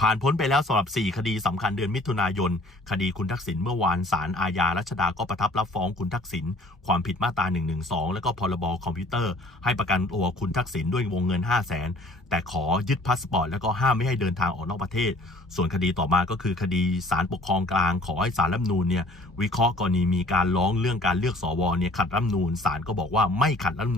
ผ่านพ้นไปแล้วสำหรับ 4 คดีสำคัญเดือนมิถุนายน คดีคุณทักษิณเมื่อวานศาลอาญารัชดาก็ประทับรับฟ้องคุณทักษิณความผิดมาตรา112 และก็พรบคอมพิวเตอร์ ให้ประกันตัวคุณทักษิณด้วยวงเงิน 5 0 0 0 0 แต่ขอยึดพาสปอร์ตแล้วก็ห้ามไม่ให้เดินทางออกนอกประเทศ ส่วนคดีต่อมาก็คือคดีศาลปกครองกลาง ขอให้ศาลรัฐมนูญเนี่ยวิเคราะห์กรณีมีการร้องเรื่องการเลือกสวเนี่ยขัดรัฐมนูญศาลก็บอกว่าไม่ขัดรัฐม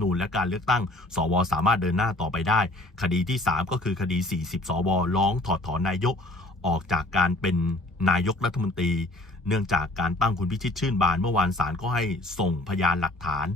นูญและการเลือกตั้ง สว สามารถเดินหน้าต่อไปได้ คดีที่ 3 ก็คือคดี 40 สวร้องถอดถอนนายกออกจากการเป็นนายกรัฐมนตรี เนื่องจากการตั้งคุณพิชิตชื่นบานเมื่อวานศาลก็ให้ส่งพยานหลักฐาน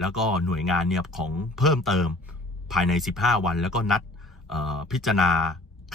แล้วก็หน่วยงานเนี่ยของเพิ่มเติมภายใน 15 วันแล้วก็นัด พิจารณา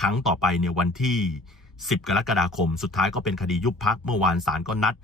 ครั้งต่อไปในวันที่ 10 กรกฎาคม สุดท้ายก็เป็นคดียุบพักเมื่อวานศาลก็นัด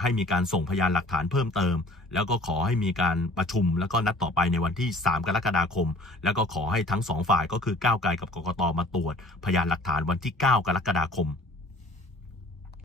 ให้มีการส่งพยานหลักฐานเพิ่มเติม แล้วก็ขอให้มีการประชุม แล้วก็นัดต่อไปในวันที่ 3 กรกฎาคม แล้วก็ขอให้ทั้งสองฝ่ายก็คือก้าวไกลกับกกตมาตรวจ พยานหลักฐานวันที่ 9 กรกฎาคม